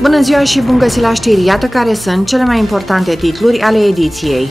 Bună ziua și bun găsit la știri! Iată care sunt cele mai importante titluri ale ediției.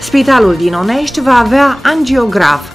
Spitalul din Onești va avea angiograf.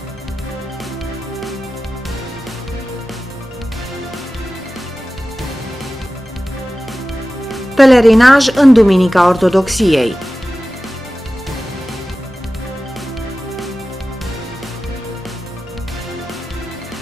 Pelerinaj în Duminica Ortodoxiei.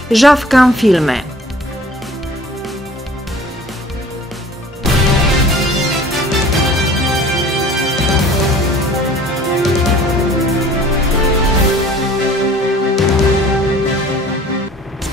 Jafcam Filme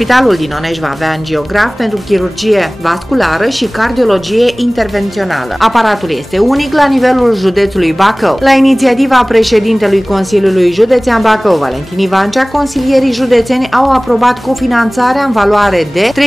Spitalul din Onești va avea angiograf pentru chirurgie vasculară și cardiologie intervențională. Aparatul este unic la nivelul județului Bacău. La inițiativa președintelui Consiliului Județean Bacău, Valentin Ivancea, consilierii județeni au aprobat cofinanțarea în valoare de 3.688.000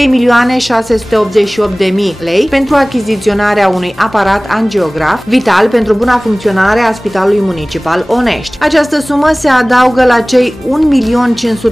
lei pentru achiziționarea unui aparat angiograf vital pentru buna funcționare a Spitalului Municipal Onești. Această sumă se adaugă la cei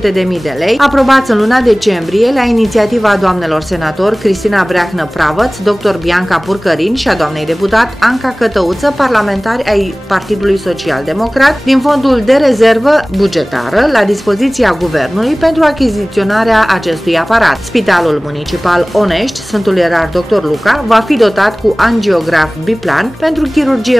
1.500.000 de lei aprobați în luna decembrie decembrie, la inițiativa doamnelor senator Cristina Breahnă Pravăț, dr. Bianca Purcărin și a doamnei deputat Anca Cătăuță, parlamentari ai Partidului Social Democrat, din fondul de rezervă bugetară la dispoziția Guvernului pentru achiziționarea acestui aparat. Spitalul Municipal Onești, Sfântul Erar Dr. Luca, va fi dotat cu angiograf biplan pentru chirurgie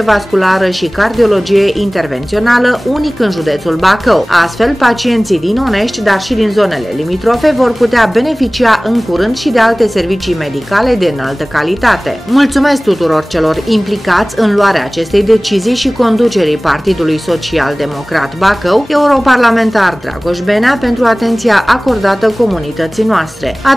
vasculară și cardiologie intervențională, unic în județul Bacău. Astfel, pacienții din Onești, dar și din zonele limitrofe vor putea beneficia în curând și de alte servicii medicale de înaltă calitate. Mulțumesc tuturor celor implicați în luarea acestei decizii și conducerii Partidului Social Democrat Bacău, europarlamentar Dragoș Benea pentru atenția acordată comunității noastre, a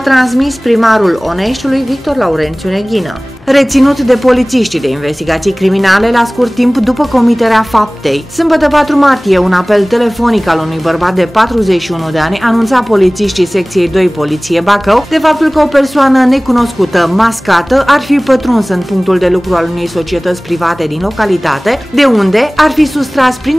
transmis primarul Oneștiului Victor Laurențiu Neghină reținut de polițiștii de investigații criminale la scurt timp după comiterea faptei. Sâmbătă 4 martie, un apel telefonic al unui bărbat de 41 de ani anunța polițiștii secției 2 Poliție Bacău de faptul că o persoană necunoscută, mascată, ar fi pătruns în punctul de lucru al unei societăți private din localitate, de unde ar fi sustras prin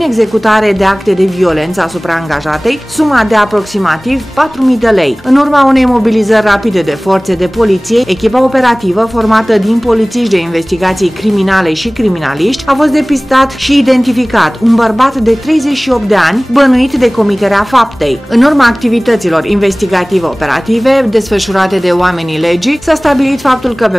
executare de acte de violență asupra angajatei suma de aproximativ 4.000 de lei. În urma unei mobilizări rapide de forțe de poliție, echipa operativă formată din polițiști de investigații criminale și criminaliști a fost depistat și identificat un bărbat de 38 de ani bănuit de comiterea faptei. În urma activităților investigative operative desfășurate de oamenii legii, s-a stabilit faptul că pe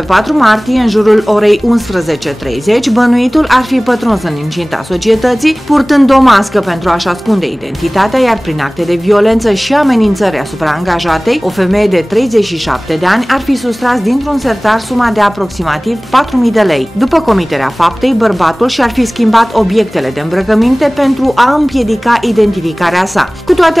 4 martie, în jurul orei 11.30, bănuitul ar fi pătruns în incinta societății, purtând o mască pentru a-și ascunde identitatea, iar prin acte de violență și amenințări asupra angajatei, o femeie de 37 de ani ar fi sustras dintr-un sertar suma de aproximativ aproximativ 4.000 de lei. După comiterea faptei, bărbatul și-ar fi schimbat obiectele de îmbrăcăminte pentru a împiedica identificarea sa. Cu toate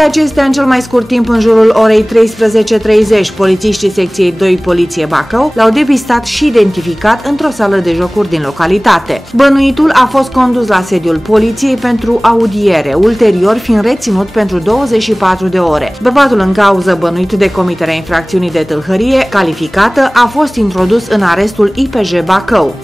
acestea, în cel mai scurt timp, în jurul orei 13.30, polițiștii secției 2 Poliție Bacău l-au depistat și identificat într-o sală de jocuri din localitate. Bănuitul a fost condus la sediul poliției pentru audiere, ulterior fiind reținut pentru 24 de ore. Bărbatul în cauză bănuit de comiterea infracțiunii de tâlhărie calificată a fost introdus în arestul IPJ Bacău.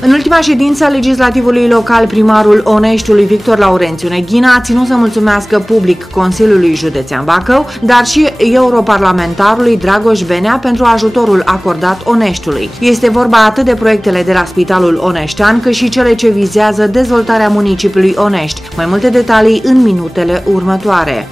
În ultima ședință a legislativului local, primarul Oneștiului Victor Laurențiu Neghina a ținut să mulțumească public Consiliului Județean Bacău, dar și europarlamentarului Dragoș Benea pentru ajutorul acordat Oneștiului. Este vorba atât de proiectele de la Spitalul Oneștean, cât și cele ce vizează dezvoltarea municipiului Onești. Mai multe detalii în minutele următoare.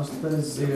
Astăzi eh,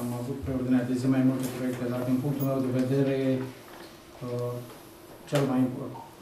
am avut pe ordinea de zi mai multe proiecte, dar din punctul meu de vedere Uh, cel mai,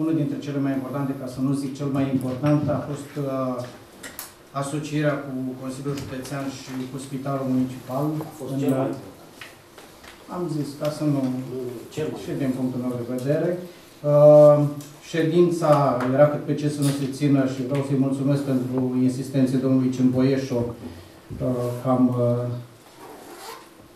unul dintre cele mai importante, ca să nu zic cel mai important, a fost uh, asocierea cu Consiliul Județean și cu Spitalul Municipal. A fost cel mai Am zis, ca să nu... Cel și din punctul meu de vedere. Uh, ședința era cât pe ce să nu se țină și vreau să-i mulțumesc pentru insistențe domnului Cimboieșoc uh, că am uh,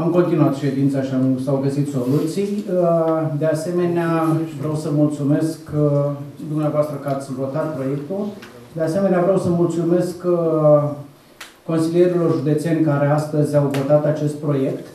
am continuat ședința și am, s-au găsit soluții. Uh, de asemenea, vreau să mulțumesc uh, dumneavoastră că ați votat proiectul. De asemenea, vreau să mulțumesc uh, consilierilor județeni care astăzi au votat acest proiect.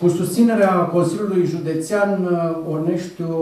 Cu susținerea Consiliului Județean, Oneștiu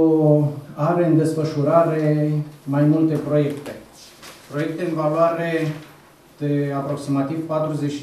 are în desfășurare mai multe proiecte. Proiecte în valoare de aproximativ 40,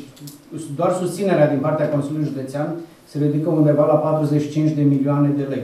doar susținerea din partea Consiliului Județean se ridică undeva la 45 de milioane de lei.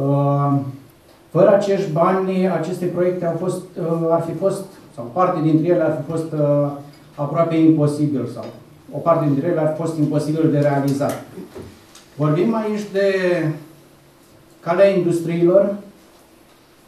Uh, fără acești bani, aceste proiecte au fost, uh, ar fi fost, sau parte dintre ele ar fi fost uh, aproape imposibil, sau o parte dintre ele ar fi fost imposibil de realizat. Vorbim aici de calea industriilor,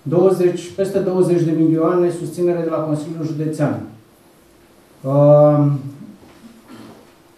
20, peste 20 de milioane susținere de la Consiliul Județean. Uh,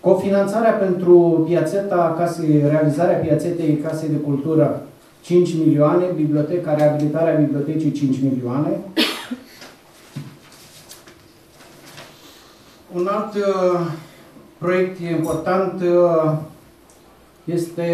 cofinanțarea pentru piațeta casei, realizarea piațetei Casei de Cultură 5 milioane, biblioteca, reabilitarea bibliotecii 5 milioane. Un alt uh, proiect important uh, este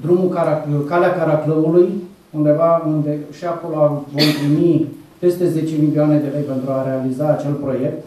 drumul Carac Calea Caraclăului, undeva unde și acolo vom primi peste 10 milioane de lei pentru a realiza acel proiect.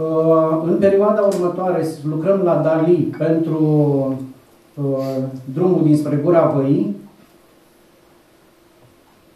Uh, în perioada următoare lucrăm la Dali pentru uh, drumul dinspre Gura Văii.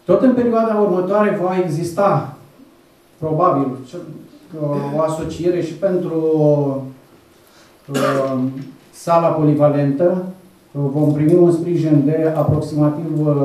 Tot în perioada următoare va exista, probabil, uh, o asociere și pentru sala polivalentă. Vom primi un sprijin de aproximativ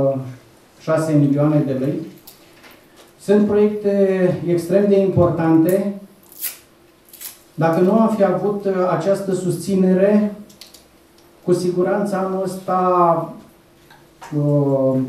6 milioane de lei. Sunt proiecte extrem de importante. Dacă nu am fi avut uh, această susținere, cu siguranță anul ăsta uh,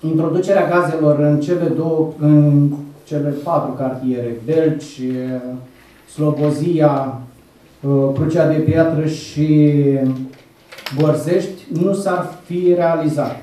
introducerea gazelor în cele două, în cele patru cartiere, Delci, uh, Slobozia, uh, Crucea de Piatră și Borzești, nu s-ar fi realizat.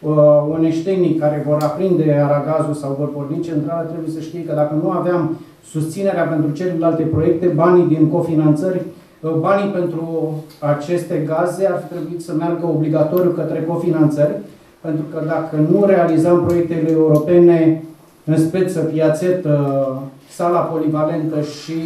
Uh, uneștenii care vor aprinde aragazul sau vor porni centrala trebuie să știe că dacă nu aveam susținerea pentru celelalte proiecte, banii din cofinanțări, uh, banii pentru aceste gaze ar fi trebuit să meargă obligatoriu către cofinanțări, pentru că dacă nu realizam proiectele europene în speță, piațetă, sala polivalentă și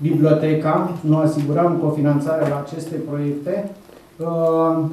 biblioteca, nu asiguram cofinanțarea la aceste proiecte, uh,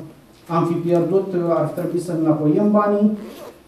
am fi pierdut, ar trebui să înapoiem banii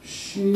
și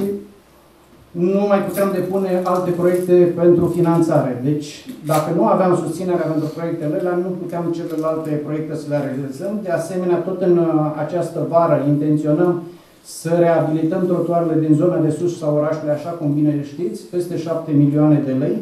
nu mai puteam depune alte proiecte pentru finanțare. Deci, dacă nu aveam susținerea pentru proiectele alea, nu puteam celelalte proiecte să le realizăm. De asemenea, tot în uh, această vară intenționăm să reabilităm trotuarele din zona de sus sau orașului, așa cum bine știți, peste 7 milioane de lei.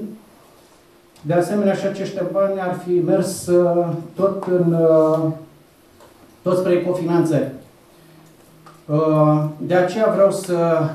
De asemenea, și acești bani ar fi mers uh, tot în uh, tot spre cofinanțări. Uh, de aceea vreau să,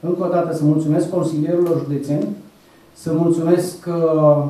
încă o dată, să mulțumesc consilierilor județeni, să mulțumesc uh,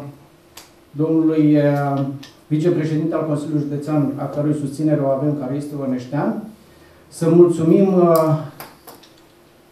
domnului uh, vicepreședinte al Consiliului Județean, a cărui susținere o avem, care este Orneștean, să mulțumim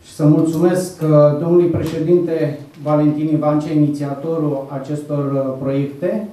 și să mulțumesc domnului președinte Valentin Ivancea, inițiatorul acestor proiecte.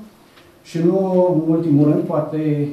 Și nu în ultimul rând, poate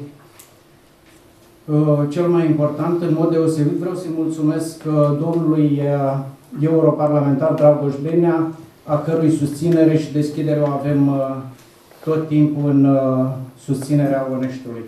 Uh, cel mai important, în mod deosebit, vreau să-i mulțumesc uh, domnului uh, europarlamentar Dragoș Benea, a cărui susținere și deschidere o avem tot timpul în susținerea Oneștiului.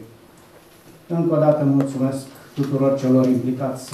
Încă o dată mulțumesc tuturor celor implicați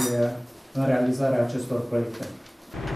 în realizarea acestor proiecte.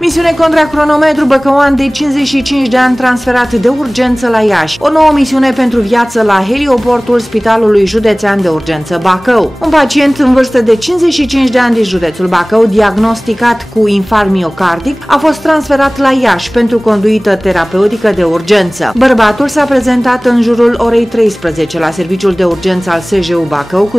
Misiune contra cronometru Băcăoan de 55 de ani transferat de urgență la Iași. O nouă misiune pentru viață la helioportul Spitalului Județean de Urgență Bacău. Un pacient în vârstă de 55 de ani din județul Bacău, diagnosticat cu infarct miocardic, a fost transferat la Iași pentru conduită terapeutică de urgență. Bărbatul s-a prezentat în jurul orei 13 la serviciul de urgență al SJU Bacău cu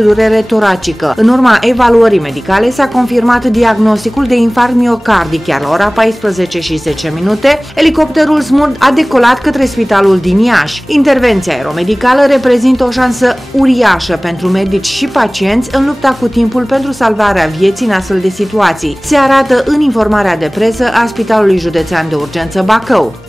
durere toracică. În urma evaluării medicale s-a confirmat diagnosticul de infarct miocardic, iar la ora 14 și 10 minute, elicopterul Smurd a decolat către spitalul din Iași. Intervenția aeromedicală reprezintă o șansă uriașă pentru medici și pacienți în lupta cu timpul pentru salvarea vieții în astfel de situații. Se arată în informarea de presă a Spitalului Județean de Urgență Bacău.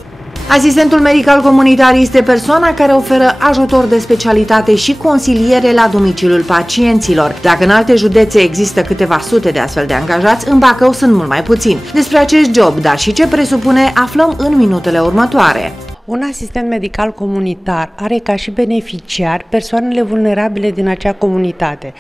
Asistentul medical comunitar este persoana care oferă ajutor de specialitate și consiliere la domiciliul pacienților. Dacă în alte județe există câteva sute de astfel de angajați, în Bacău sunt mult mai puțini. Despre acest job, dar și ce presupune, aflăm în minutele următoare. Un asistent medical comunitar are ca și beneficiar persoanele vulnerabile din acea comunitate,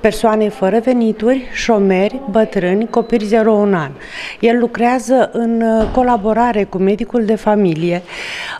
persoane fără venituri, șomeri, bătrâni, copii 0-1 an. El lucrează în uh, colaborare cu medicul de familie,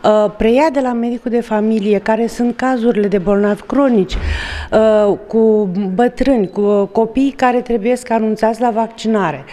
uh, preia de la medicul de familie care sunt cazurile de bolnavi cronici, uh, cu bătrâni, cu copii care trebuie să anunțați la vaccinare.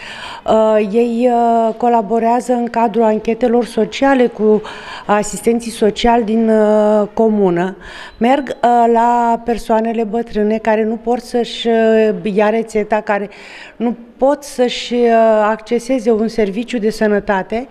Ei colaborează în cadrul anchetelor sociale cu asistent asistenții sociali din uh, comună merg uh, la persoanele bătrâne care nu pot să-și uh, ia rețeta, care nu pot să-și uh, acceseze un serviciu de sănătate.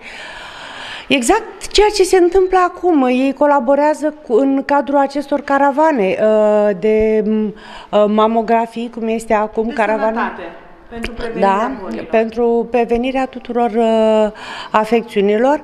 Exact ceea ce se întâmplă acum. Ei colaborează cu, în cadrul acestor caravane uh, de uh, mamografii, cum este acum de caravana. Sănătate. Pentru prevenirea da, bolilor. pentru prevenirea tuturor uh, afecțiunilor.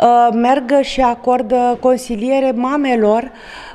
Uh, merg și acordă consiliere mamelor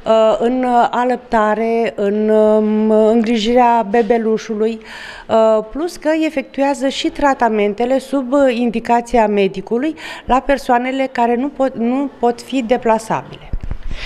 uh, în alăptare, în uh, îngrijirea bebelușului, uh, plus că efectuează și tratamentele sub indicația medicului la persoanele care nu pot, nu pot fi deplasabile.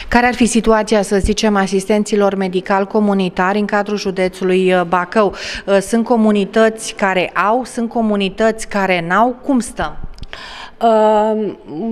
Care ar fi situația, să zicem, asistenților medical comunitari în cadrul județului uh, Bacău? Uh, sunt comunități care au, sunt comunități care n-au? Cum stăm?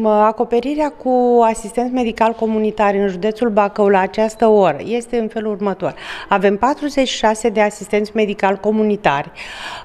Acoperirea cu asistenți medical comunitari în județul Bacău la această oră este în felul următor. Avem 46 de asistenți medical comunitari,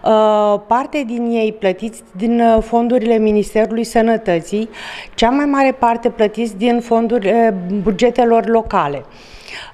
uh, parte din ei plătiți din uh, fondurile Ministerului Sănătății, cea mai mare parte plătiți din fonduri uh, bugetelor locale.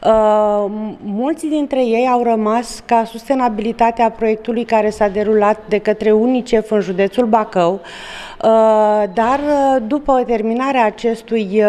Uh, mulți dintre ei au rămas ca sustenabilitatea proiectului care s-a derulat de către UNICEF în județul Bacău, uh, dar uh, după terminarea acestui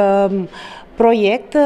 proiect,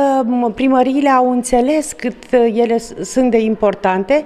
primăriile au înțeles cât ele sunt de importante,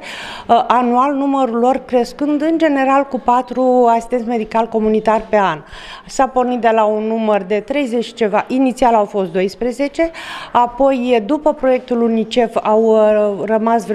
anual numărul lor crescând în general cu patru asistenți medical comunitar pe an. S-a pornit de la un număr de 30 ceva, inițial au fost 12, apoi după proiectul UNICEF au rămas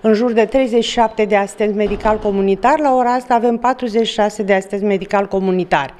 în jur de 37 de asistenți medical comunitar, la ora asta avem 46 de asistenți medical comunitari.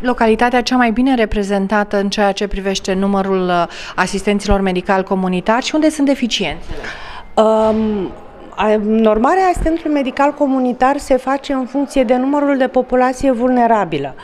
Localitatea cea mai bine reprezentată în ceea ce privește numărul asistenților medical comunitari și unde sunt deficiențele? Um, Normarea asistentului medical comunitar se face în funcție de numărul de populație vulnerabilă.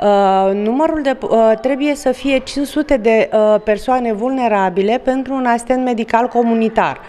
Uh, numărul de, uh, trebuie să fie 500 de uh, persoane vulnerabile pentru un asistent medical comunitar.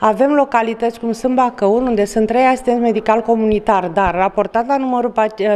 Avem localități cum sunt Bacăul, unde sunt trei asistenți medical comunitar, dar raportat la numărul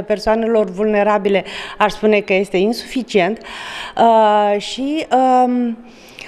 persoanelor vulnerabile, aș spune că este insuficient. Și uh,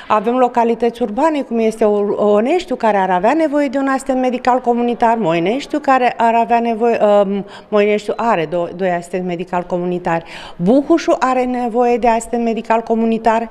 avem localități urbane, cum este Oneștiu, care ar avea nevoie de un asistent medical comunitar, Moineștiu, care ar avea nevoie, uh, Moineștiu are doi, doi asistent medical comunitari, Buhușu are nevoie de asistent medical comunitar.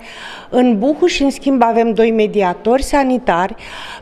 În Buhuș, în schimb, avem doi mediatori sanitari.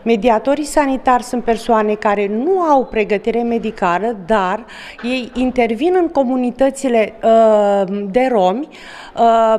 Mediatorii sanitari sunt persoane care nu au pregătire medicală, dar ei intervin în comunitățile uh, de romi uh,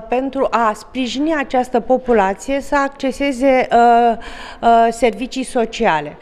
pentru a sprijini această populație să acceseze uh, uh, servicii sociale.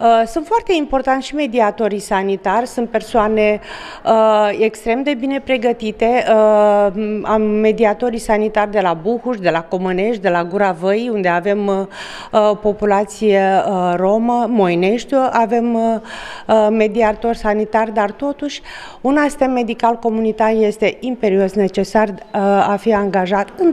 Uh, sunt foarte importanti și mediatorii sanitari, sunt persoane uh, extrem de bine pregătite. Uh, am mediatorii sanitari de la Buhuș, de la Comănești, de la Gura Văi, unde avem uh, uh, populație uh, romă, Moineștiu, avem uh, uh, mediator sanitar, dar totuși un asistent medical comunitar este imperios necesar uh, a fi angajat în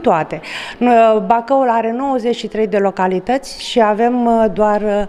toate. Uh, Bacăul are 93 de localități și avem uh, doar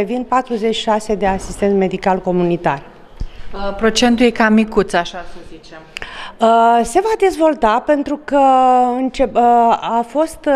uh, revin 46 de asistenți medical comunitari. Uh, procentul e cam micuț, așa să zicem. Uh, se va dezvolta pentru că încep, uh, a fost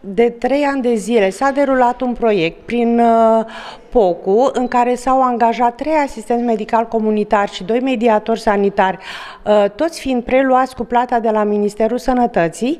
de trei ani de zile s-a derulat un proiect prin uh, POCU în care s-au angajat trei asistenți medical comunitari și doi mediatori sanitari, uh, toți fiind preluați cu plata de la Ministerul Sănătății,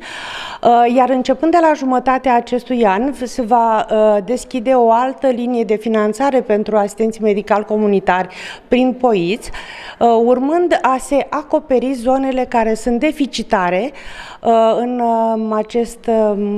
uh, iar începând de la jumătatea acestui an se va uh, deschide o altă linie de finanțare pentru asistenții medical comunitari prin POIți, uh, urmând a se acoperi zonele care sunt deficitare uh, în uh, acest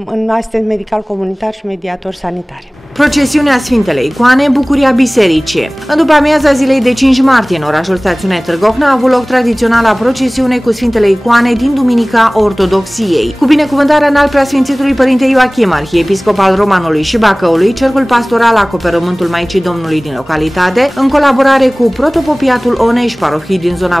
în asistent medical comunitar și mediator sanitari. Procesiunea Sfintele Icoane, bucuria bisericii. În după amiaza zilei de 5 martie, în orașul stațiune Târgohna, a avut loc tradiționala procesiune cu Sfintele Icoane din Duminica Ortodoxiei. Cu binecuvântarea în al preasfințitului Părinte Ioachim, arhiepiscop al Romanului și Bacăului, cercul pastoral acoperământul Maicii Domnului din localitate, în colaborare cu Protopopiatul Oneș, parohii din zona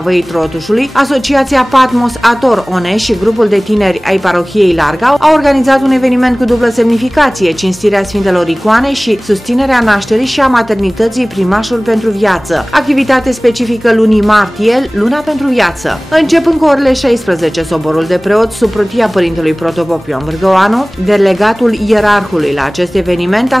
Văii Trotușului, Asociația Patmos Ator Oneș și grupul de tineri ai parohiei Larga, au organizat un eveniment cu dublă semnificație, cinstirea Sfintelor Icoane și susținerea nașterii și a maternității primașul pentru viață, activitate specifică lunii martie, luna pentru viață. Începând cu orele 16, soborul de preot sub protia părintelui protopop Ioan Bârgăoanu, delegatul ierarhului la acest eveniment a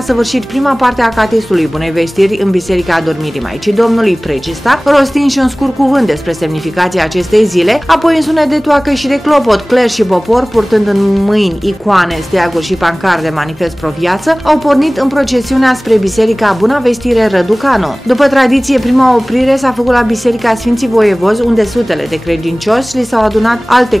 săvârșit prima parte a catistului Bunei Vestiri în Biserica Adormirii Maicii Domnului Pregista, rostind și un scurt cuvânt despre semnificația acestei zile, apoi în sunet de toacă și de clopot, cler și popor, purtând în mâini icoane, steaguri și pancarde manifest pro viață, au pornit în procesiunea spre Biserica Buna Vestire Răducanu. După tradiție, prima oprire s-a făcut la Biserica Sfinții Voievozi, unde sutele de credincioși li s-au adunat alte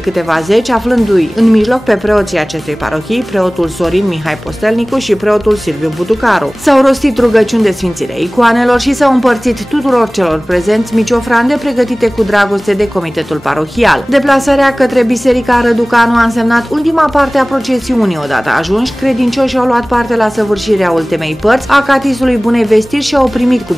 câteva zeci, aflându-i în mijloc pe preoții acestei parohii, preotul Sorin Mihai Postelnicu și preotul Silviu Butucaru. S-au rostit rugăciuni de sfințire icoanelor și s-au împărțit tuturor celor prezenți mici ofrande pregătite cu dragoste de comitetul parohial. Deplasarea către Biserica Răducanu a însemnat ultima parte a procesiunii. Odată ajunși, credincioșii au luat parte la săvârșirea ultimei părți a catisului Bunei Vestiri și au primit cu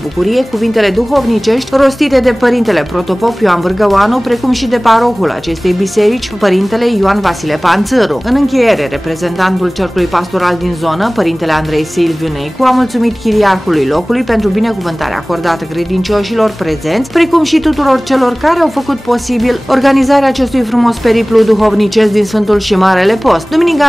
bucurie cuvintele duhovnicești rostite de părintele protopop Ioan Vârgăoanu, precum și de parohul acestei biserici, părintele Ioan Vasile Panțăru. În încheiere, reprezentantul cercului pastoral din zonă, părintele Andrei Silviu Neicu, a mulțumit chiriarhului locului pentru binecuvântarea acordată credincioșilor prezenți, precum și tuturor celor care au făcut posibil organizarea acestui frumos periplu duhovnicesc din Sfântul și Marele Post. Duminica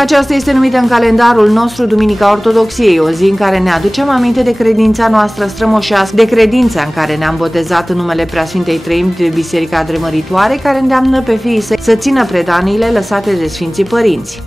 aceasta este numită în calendarul nostru Duminica Ortodoxiei, o zi în care ne aducem aminte de credința noastră strămoșească, de credința în care ne-am botezat în numele Preasfintei Treimi de Biserica Dremăritoare, care îndeamnă pe fiii săi să țină predaniile lăsate de Sfinții Părinți.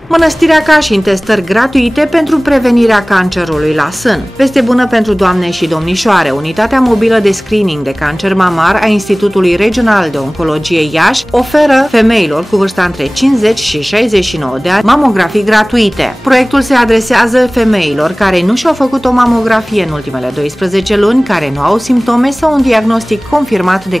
Mănăstirea Cașin testări gratuite pentru prevenirea cancerului la sân. Veste bună pentru doamne și domnișoare. Unitatea mobilă de screening de cancer mamar a Institutului Regional de Oncologie Iași oferă femeilor cu vârsta între 50 și 69 de ani mamografii gratuite. Proiectul se adresează femeilor care nu și-au făcut o mamografie în ultimele 12 luni, care nu au simptome sau un diagnostic confirmat de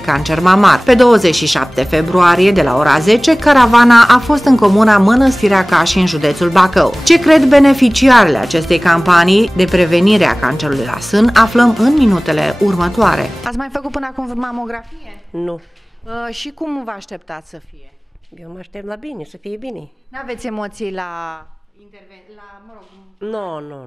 cancer mamar. Pe 27 februarie, de la ora 10, caravana a fost în comuna Mănăstirea Cașin în județul Bacău. Ce cred beneficiarele acestei campanii de prevenire a cancerului la sân aflăm în minutele următoare. Ați mai făcut până acum mamografie? Nu. Uh, și cum vă așteptați să fie? Eu mă aștept la bine, să fie bine. Nu aveți emoții la interven- la, mă rog, Nu, nu, nu.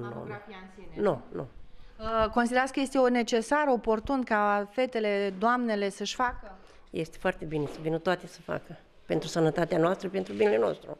mamografia în sine? Nu, nu. Uh, considerați că este o necesar, oportun ca fetele, doamnele să-și facă? Este foarte bine să vină toate să facă. Pentru sănătatea noastră, pentru binele nostru.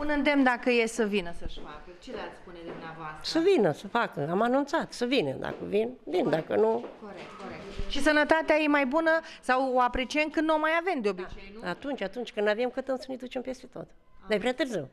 Un îndemn dacă e să vină să-și facă. Ce le-ați spune dumneavoastră? Să vină, să facă. Am anunțat, să vină. Dacă vin, vin. Dacă nu, Corect, corect. Și sănătatea e mai bună sau o apreciem când nu o mai avem de obicei, nu? atunci, atunci când avem cătăm să ne ducem peste tot. Dar e prea târziu.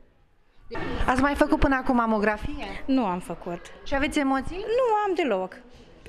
Ați mai făcut până acum mamografie? Nu am făcut. Și aveți emoții? Nu am deloc.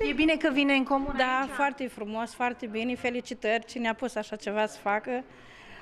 E bine că vine în comun Da, aici. foarte frumos, foarte bine. Felicitări cine a pus așa ceva să facă.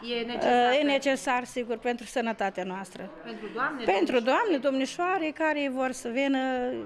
E necesar. E necesar, sigur, pentru sănătatea noastră. Pentru doamne. Pentru doamne, domnișoare, care vor să vină,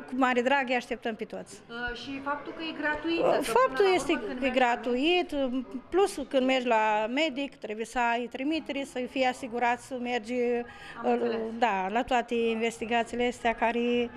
cu mare drag, îi așteptăm pe toți. Uh, și faptul că e gratuită. că Faptul până la este urmă, când că e mergi- gratuit, plus când mergi la medic, trebuie să ai trimitere, să fii asigurat să mergi uh, da, la toate investigațiile astea care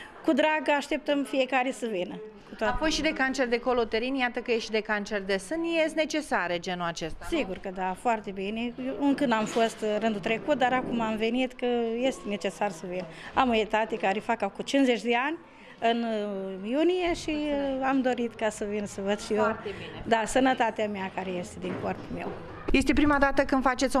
cu drag așteptăm fiecare să vină. Cu toate. Apoi și de cancer de coloterin, iată că e și de cancer de sân, e necesare genul acesta. nu? Sigur că da, foarte bine. Eu încă n-am fost uh, rândul trecut, dar acum am venit că este necesar să vin. Am o etate care fac cu 50 de ani în uh, iunie și uh, am dorit ca să vin să văd și eu. Foarte bine. Da, sănătatea mea care este din corpul meu. Este prima dată când faceți o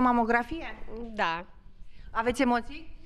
mamografie? Da. Aveți emoții?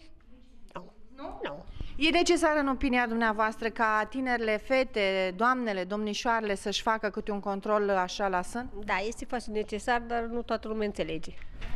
Nu. Nu? Nu. E necesar în opinia dumneavoastră ca tinerile fete, doamnele, domnișoarele să-și facă câte un control așa la sân? Da, este foarte necesar, dar nu toată lumea înțelege.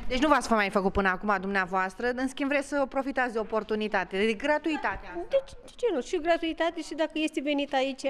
Deci nu v-ați mai făcut până acum dumneavoastră, în schimb vreți să profitați de oportunitate, de gratuitatea asta. Deci, de ce nu? Și gratuitate și dacă este venit aici,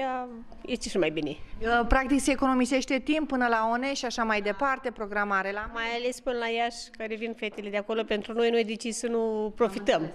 este și mai bine. Uh, Practic se economisește timp până la ONE și așa mai departe, programare la... Mai ales până la Iași, care vin fetele de acolo, pentru noi noi decis să nu profităm.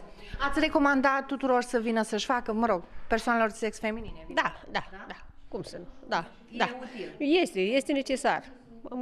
Ați recomandat tuturor să vină să-și facă, mă rog, persoanelor de sex feminine? Da, da, da. Cum să nu? Da, E da. util. Este, este necesar.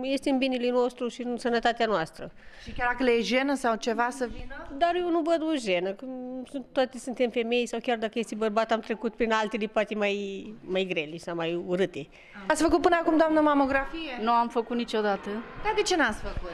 Este în binele nostru și în sănătatea noastră. Și chiar dacă le e jenă sau ceva să vină? Dar eu nu văd o jenă. că sunt- Toate suntem femei sau chiar dacă este bărbat, am trecut prin altele poate mai, mai grele sau mai urâte. Ați făcut până acum, doamnă, mamografie? Nu am făcut niciodată. Dar de ce n-ați făcut?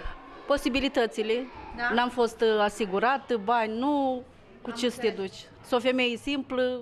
Posibilitățile, Da? n-am fost uh, asigurat, bani, nu, cu ce să te duci. Sunt o femeie simplă,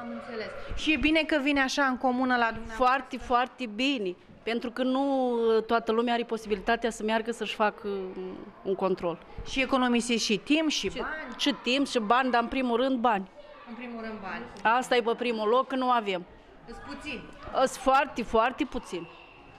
Am înțeles. Și e bine că vine așa în comună la dumneavoastră? foarte, foarte bine, pentru că nu uh, toată lumea are posibilitatea să meargă să-și facă uh, un control. Și economisiți și timp și bani? Și timp și bani, dar în primul rând bani. În primul rând bani. Asta e pe primul loc, că nu avem. Îți puțin. Sunt foarte, foarte puțin.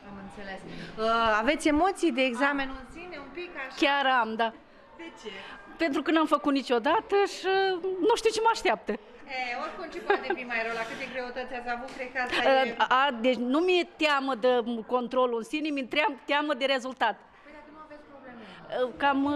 Am înțeles. Uh, aveți emoții de examenul în sine, un pic așa? Chiar am, da. De ce? Pentru că n-am făcut niciodată și uh, nu știu ce mă așteaptă. E, oricum ce poate fi mai rău, la câte greutăți ați avut, cred că asta e... A, a, deci nu mi-e teamă de controlul în sine, mi-e team- teamă de rezultat. Păi dacă nu aveți probleme, Uh, Cam, uh,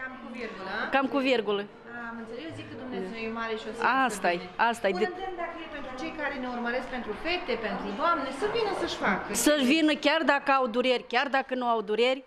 cam cu virgulă, a? cam cu virgulă. Am înțeles, eu zic că Dumnezeu e mare și o să Asta-i, asta-i. Un De- îndemn dacă e pentru cei care ne urmăresc, pentru fete, pentru doamne, să vină să-și facă. Să-și vină chiar dacă au dureri, chiar dacă nu au dureri,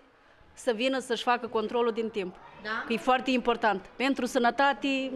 să vină să-și facă controlul din timp. Da? Că e foarte important. Pentru sănătate,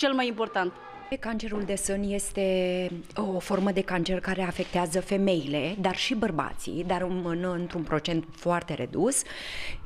cel mai important. Cancerul de sân este o formă de cancer care afectează femeile, dar și bărbații, dar în, într-un procent foarte redus.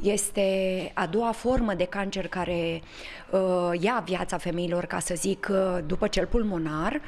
Este a doua formă de cancer care uh, ia viața femeilor, ca să zic, uh, după cel pulmonar,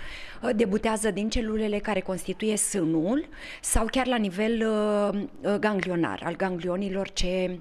uh, debutează din celulele care constituie sânul sau chiar la nivel uh, uh, ganglionar, al ganglionilor ce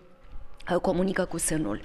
uh, comunică cu sânul.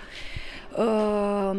Uh,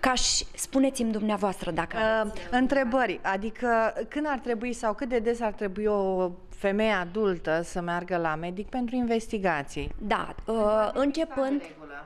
ca și, spuneți-mi dumneavoastră dacă Uh, întrebări, adică când ar trebui sau cât de des ar trebui o femeie adultă să meargă la medic pentru investigații? Da, uh, începând Regulă.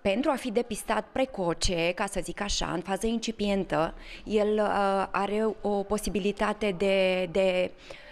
pentru a fi depistat precoce, ca să zic așa, în fază incipientă, el uh, are o posibilitate de, de uh,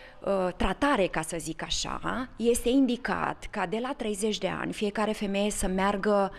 tratare, ca să zic așa, este indicat ca de la 30 de ani fiecare femeie să meargă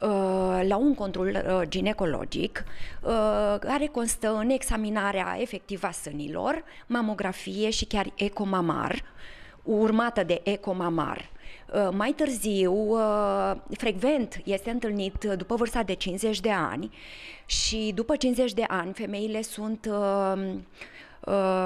uh, la un control uh, ginecologic uh, care constă în examinarea efectivă a sânilor, mamografie și chiar ecomamar, urmată de ecomamar. Uh, Mai târziu, uh, frecvent este întâlnit după vârsta de 50 de ani și după 50 de ani femeile sunt uh, uh,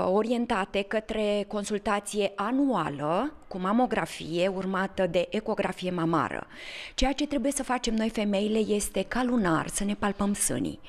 orientate către consultație anuală cu mamografie urmată de ecografie mamară. Ceea ce trebuie să facem noi femeile este ca lunar să ne palpăm sânii.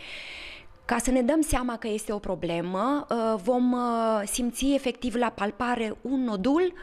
Ca să ne dăm seama că este o problemă, uh, vom uh, simți efectiv la palpare un nodul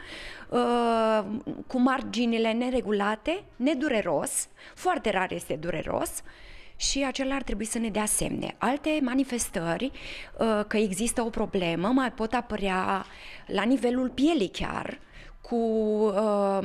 uh, cu marginile neregulate, nedureros, foarte rar este dureros, și acela ar trebui să ne dea semne. Alte manifestări uh, că există o problemă mai pot apărea la nivelul pielii chiar, cu uh,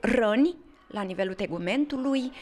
răni la nivelul tegumentului,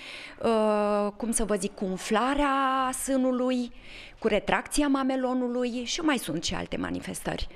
uh, cum să vă zic, cu umflarea sânului, cu retracția mamelonului și mai sunt și alte manifestări.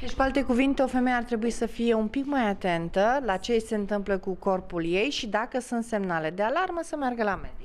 Deci, cu alte cuvinte, o femeie ar trebui să fie un pic mai atentă la ce se întâmplă cu corpul ei și dacă sunt semnale de alarmă să meargă la medic.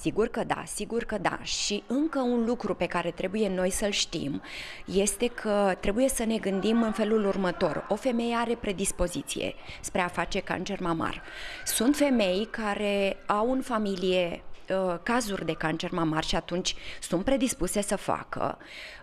Sigur că da, sigur că da. Și încă un lucru pe care trebuie noi să-l știm este că trebuie să ne gândim în felul următor. O femeie are predispoziție spre a face cancer mamar. Sunt femei care au în familie uh, cazuri de cancer mamar și atunci sunt predispuse să facă.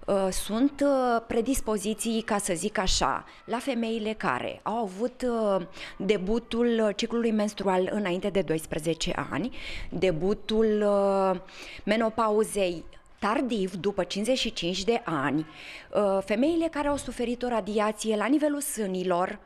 Uh, Sunt uh, predispoziții, ca să zic așa, la femeile care au avut uh, debutul ciclului menstrual înainte de 12 ani, debutul uh, menopauzei tardiv, după 55 de ani, uh, femeile care au suferit o radiație la nivelul sânilor,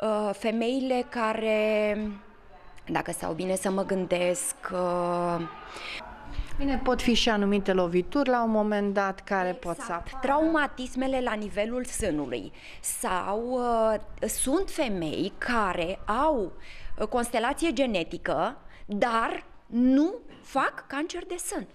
uh, femeile care, dacă stau bine să mă gândesc, uh, Bine, pot fi și anumite lovituri la un moment dat care pot să apară. traumatismele la nivelul sânului sau uh, sunt femei care au uh, constelație genetică, dar nu fac cancer de sân.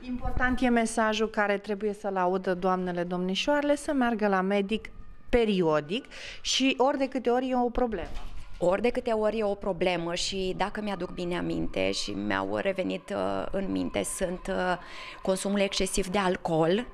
Important e mesajul care trebuie să-l audă doamnele domnișoarele să meargă la medic periodic și ori de câte ori e o problemă. Ori de câte ori e o problemă și dacă mi-aduc bine aminte și mi-au revenit uh, în minte sunt uh, consumul excesiv de alcool,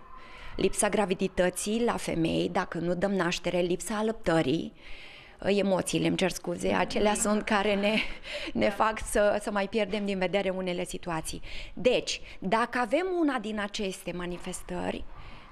lipsa gravidității la femei, dacă nu dăm naștere, lipsa alăptării, uh, emoțiile, îmi cer scuze, acelea sunt care ne, ne fac să, să mai pierdem din vedere unele situații. Deci, dacă avem una din aceste manifestări,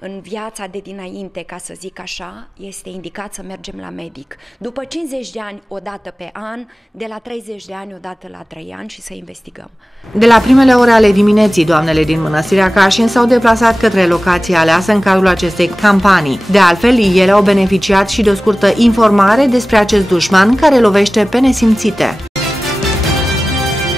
în viața de dinainte, ca să zic așa, este indicat să mergem la medic. După 50 de ani, o dată pe an, de la 30 de ani, o dată la 3 ani și să investigăm. De la primele ore ale dimineții, doamnele din Mănăstirea Cașin s-au deplasat către locația aleasă în cadrul acestei campanii. De altfel, ele au beneficiat și de o scurtă informare despre acest dușman care lovește pe nesimțite.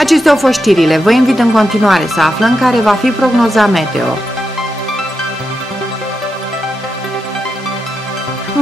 Acestea au fost știrile. Vă invit în continuare să aflăm care va fi prognoza meteo.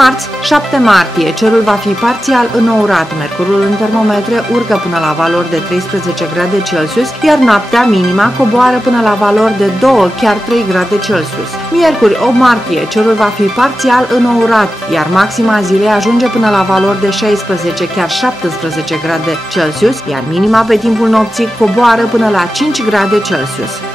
Marți, 7 martie, cerul va fi parțial înourat, mercurul în termometre urcă până la valori de 13 grade Celsius, iar noaptea minima coboară până la valori de 2, chiar 3 grade Celsius. Miercuri, 8 martie, cerul va fi parțial înourat, iar maxima zilei ajunge până la valori de 16, chiar 17 grade Celsius, iar minima pe timpul nopții coboară până la 5 grade Celsius.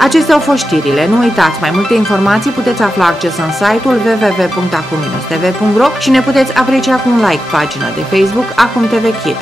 Acestea au fost știrile. Nu uitați, mai multe informații puteți afla acces în site-ul www.acum-tv.ro și ne puteți aprecia cu un like pagina de Facebook Acum TV Kid.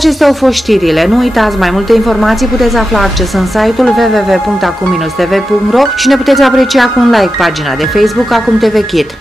Acestea au fost știrile. Nu uitați, mai multe informații puteți afla acces în site-ul www.acum-tv.ro și ne puteți aprecia cu un like pagina de Facebook Acum TV Kit.